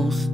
most.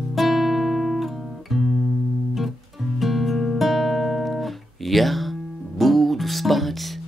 Я буду спать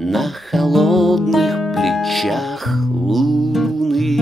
на холодных плечах луны.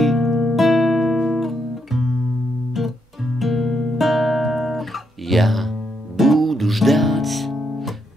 Я буду ждать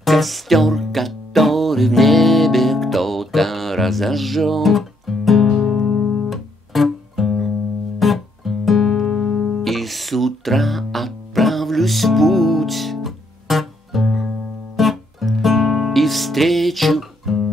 костер, который в небе кто-то разожжет. С утра отправлюсь в путь И встречу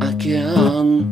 океан.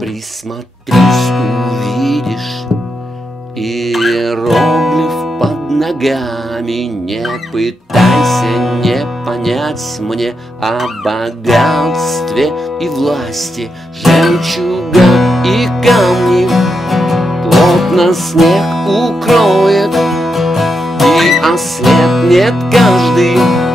Присмотрись, увидишь Иероглиф под ногами. Не пытайся не понять мне О богатстве и власти. Жемчуга и камни Плотно снег укроет И ослепнет каждый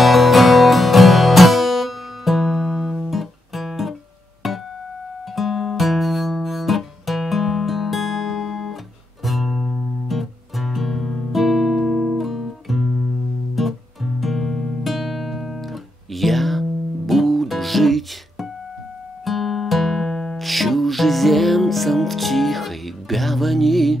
чужеземцем в тихой гавани.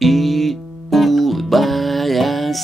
И улыбаясь,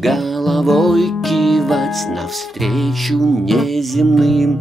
головой кивать навстречу неземным.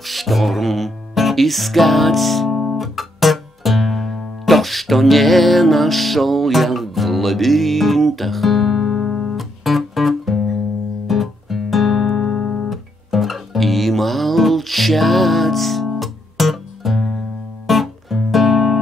В шторм искать то, что не нашел я лабиринтах. И молчать,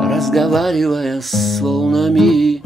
разговаривая с волнами.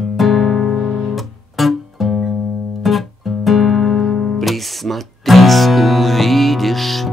Присмотрись, увидишь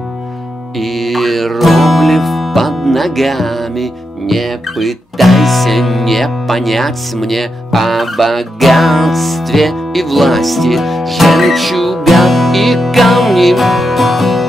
Иероглиф под ногами Не пытайся не понять мне О богатстве и власти. Жемчуга и камни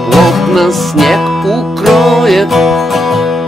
Плотно снег укроет.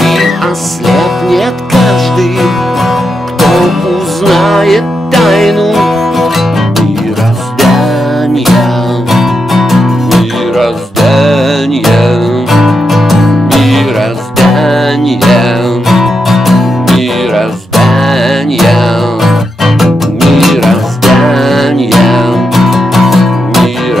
И ослепнет каждый Кто узнает тайну